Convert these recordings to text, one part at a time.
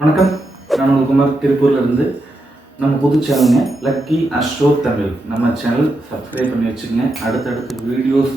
வணக்கம். நான் உங்கள் குமார் திருப்பூர்ல இருந்து. நம்ம புது சேனலுங்க லக்கி அஸ்ட்ரோ தமிழ் நம்ம சேனல் சப்ஸ்கிரைப் பண்ணி வச்சுங்க அடுத்தடுத்து வீடியோஸ்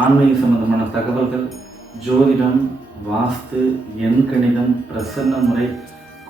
ஆன்மீக சம்மந்தமான தகவல்கள் ஜோதிடம் வாஸ்து எண்கணிதம் பிரசன்ன முறை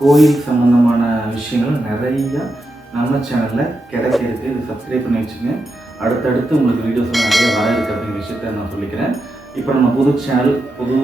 கோயில் சம்மந்தமான விஷயங்கள் நிறையா நம்ம சேனலில் கிடைக்க இருக்கு இது சப்ஸ்கிரைப் பண்ணி வச்சுங்க அடுத்தடுத்து உங்களுக்கு வீடியோஸ் நிறைய வர இருக்குது அப்படிங்கிற விஷயத்த நான் சொல்லிக்கிறேன். இப்போ நம்ம புது சேனல் புது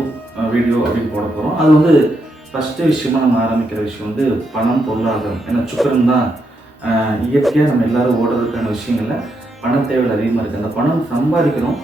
வீடியோ அப்படின்னு போட போகிறோம் அது வந்து ஃபஸ்ட்டு விஷயமா நம்ம ஆரம்பிக்கிற விஷயம் வந்து பணம் பொருளாதாரம். ஏன்னா சுக்கரம் தான் இயற்கையாக நம்ம எல்லாரும் ஓடுறதுக்கான விஷயங்களில் பண தேவைகள் அதிகமாக இருக்குது அந்த பணம் சம்பாதிக்கிறோம்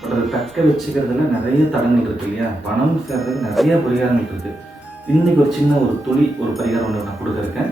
பட் அதை தக்க வச்சுக்கிறதுல நிறைய தடங்கள் இருக்குது இல்லையா? பணம் சேர்றதுக்கு நிறைய பரிகாரங்கள் இருக்குது இன்றைக்கி ஒரு சின்ன ஒரு துளி ஒரு பரிகாரம் ஒன்று நான் கொடுக்குறேன்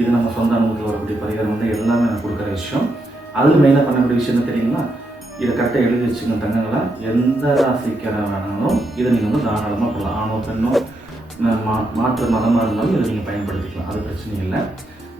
இது நம்ம சொந்த அனுபவத்தில் வரக்கூடிய பரிகாரம் வந்து எல்லாமே நான் கொடுக்குற விஷயம். அதில் மெயினாக பண்ணக்கூடிய விஷயம் என்ன தெரியுங்களா இதை கரெக்டாக எழுதி வச்சுக்கணும் தங்கங்களா. எந்த ராசிக்கிற வேணாலும் இதை நீங்கள் வந்து தாராளமாக பண்ணலாம். ஆணோ பெண்ணோ மா- மாற்று மதமாக இருந்தாலும் இதை நீங்கள் பயன்படுத்திக்கலாம். அது பிரச்சனை இல்லை.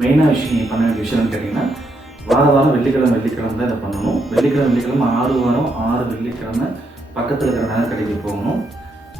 மெயினாக விஷயம் நீங்கள் பண்ண வேண்டிய விஷயம்னு கேட்டிங்கன்னா வார வாரம் வெள்ளிக்கிழமை வெள்ளிக்கிழமை தான் இதை பண்ணணும். வெள்ளிக்கிழமை வெள்ளிக்கிழமை ஆறு வாரம் ஆறு வெள்ளிக்கிழமை பக்கத்தில் இருக்கிற நகைக்கடைக்கு போகணும்.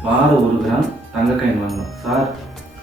வாரம் ஒரு கிராம் தங்கக்காயின் வாங்கணும். சார்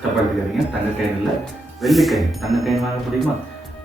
தப்பாக எடுத்துக்காதீங்க தங்க இல்லை வெள்ளிக்காயின். தங்கக்கயின் வாங்க முடியுமா?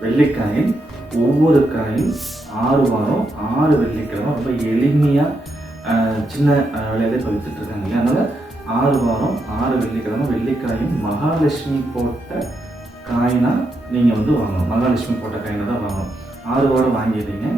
வெள்ளிக்காயின் ஒவ்வொரு காயும் ஆறு வாரம் ஆறு வெள்ளிக்கிழமை. ரொம்ப எளிமையாக சின்ன அஹ், விலையில இருக்காங்க இல்லையா? அதனால் ஆறு வாரம் ஆறு வெள்ளிக்கிழமை வெள்ளிக்காயின் மகாலட்சுமி போட்ட காயினா நீங்கள் வந்து வாங்கணும். மகாலட்சுமி போட்ட காயினை தான் வாங்கணும். ஆறு வாரம் வாங்கிட்டீங்க.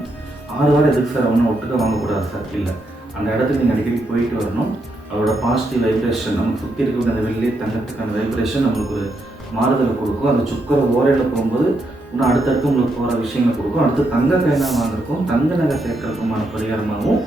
ஆறு வாரம் எதுக்கு சார் ஒன்றும் ஒட்டுக்க வாங்கக்கூடாது சார்? இல்லை. அந்த இடத்துக்கு நீங்கள் அடிக்கடி போயிட்டு வரணும். அதோட பாசிட்டிவ் வைப்ரேஷன் நம்ம சுற்றி இருக்கக்கூடிய அந்த வெள்ளி தங்கத்துக்கான வைப்ரேஷன் நம்மளுக்கு ஒரு மாறுதலை கொடுக்கும். அந்த சுக்கர ஓரையில் போகும்போது இன்னும் அடுத்தடுத்து உங்களுக்கு போகிற விஷயங்களை கொடுக்கும். அடுத்து தங்க காயினாக வாங்குறதுக்கும் தங்க நகை சேர்க்கறதுக்குமான பரிகாரமாகவும்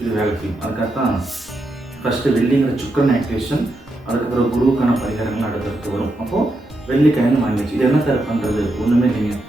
இது வேலை செய்யும். அதுக்காகத்தான் ஃபஸ்ட்டு வெள்ளிங்கிற சுக்கரன் ஆக்டிவேஷன் அதுக்கப்புறம் குருவுக்கான பரிகாரங்கள் அடுத்தடுத்து வரும். அப்போது வெள்ளிக்கிழமை வாங்கிச்சு இது என்ன சார் பண்ணுறது ஒன்றுமே நீங்கள்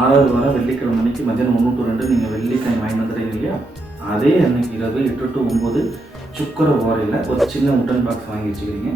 ஆறாவது வாரம் வெள்ளிக்கிழமை அன்னைக்கு மத்தியானம் ஒன்று டு ரெண்டு நீங்கள் வெள்ளிக்கிழமை வாங்கி வந்துடுறீங்க இல்லையா? அதே அன்னைக்கு இரவு எட்டு டு ஒம்பது சுக்கர ஓரையில் ஒரு சின்ன உட்டன் பாக்ஸ் வாங்கி வச்சுக்கிறீங்க.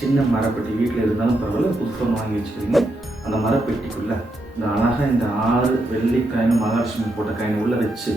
சின்ன மரப்பெட்டி வீட்டில் இருந்தாலும் பரவாயில்ல புதுசாக ஒன்று வாங்கி வச்சுக்கிறீங்க. அந்த மரப்பெட்டிக்குள்ளே இந்த அழகாக இந்த ஆறு வெள்ளிக்காயின் மகாலட்சுமி போட்ட காயின் உள்ளே வச்சு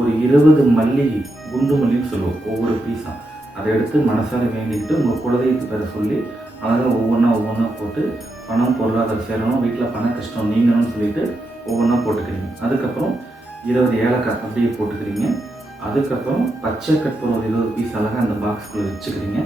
ஒரு இருபது மல்லிகை குண்டு மல்லின்னு சொல்லுவோம் ஒவ்வொரு பீஸாக அதை எடுத்து மனசார வேண்டிக்கிட்டு உங்கள் குலதெய்வத்து பேரை சொல்லி அழகாக ஒவ்வொன்றா ஒவ்வொன்றா போட்டு பணம் பொருளாதாரம் சேரணும் வீட்டில் பண கஷ்டம் நீங்கணும்னு சொல்லிட்டு ஒவ்வொன்றா போட்டுக்கிறீங்க. அதுக்கப்புறம் இருபது ஏலக்காய் அப்படியே போட்டுக்கிறீங்க. அதுக்கப்புறம் பச்சை கற்பூரம் ஒரு இருபது பீஸ் அழகாக அந்த பாக்ஸ்குள்ளே வச்சுக்கிறீங்க.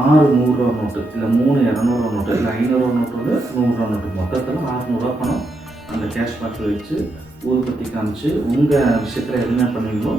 ஆறு நூறுரூவா நோட்டு இல்லை மூணு இரநூறுவா நோட்டு இல்லை ஐநூறுரூவா நோட்டோட நூறுரூவா நோட்டு. மொத்தத்தில் ஆறுநூறுவா பணம் அந்த கேஷ் பாக்ஸில் வச்சு ஊதுபத்தி காமிச்சு உங்கள் விஷயத்தில் என்ன பண்ணுவீங்களோ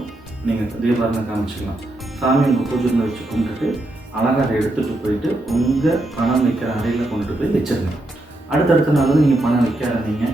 நீங்கள் தீபாரணம் காமிச்சிக்கலாம். சாமி உங்கள் பூஜை வச்சு கும்பிட்டுட்டு அழகாக அதை எடுத்துகிட்டு போயிட்டு உங்கள் பணம் வைக்கிற அறையில் கொண்டுட்டு போய் வச்சிருங்க. அடுத்தடுத்த நாள் வந்து நீங்கள் பணம் வைக்க ஆரம்பிங்க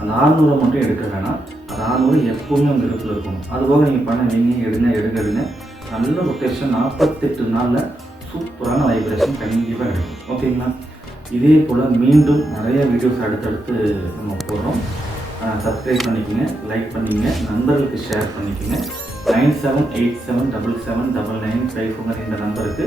அந்த ஆறுநூறை மட்டும் எடுக்க வேணாம். அந்த ஆறுநூறு எப்போவுமே உங்கள் இடத்துல இருக்கணும். அதுபோக நீங்கள் பணம் வைங்க எடுங்க எடுங்க எடுங்க. நல்ல ரொட்டேஷன் நாற்பத்தெட்டு நாளில் சூப்பரான வைப்ரேஷன் கண்டிப்பாக கிடைக்கும். ஓகேங்களா இதே போல் மீண்டும் நிறைய வீடியோஸ் அடுத்தடுத்து நம்ம போடுறோம். சப்ஸ்கிரைப் பண்ணிக்கோங்க லைக் பண்ணிக்கங்க நண்பர்களுக்கு ஷேர் பண்ணிக்கோங்க. Nine seven eight seven double seven double nine five four இந்த நம்பருக்கு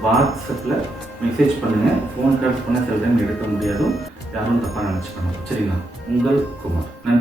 வாட்ஸ்அப்பில் மெசேஜ் பண்ணுங்கள் ஃபோன் கால்ஸ் பண்ண சில டைம் எடுக்க முடியாதும் யாரும் தப்பாக நினச்சிக்கணும் சரிங்களா? உங்கள் குமார். நன்றி.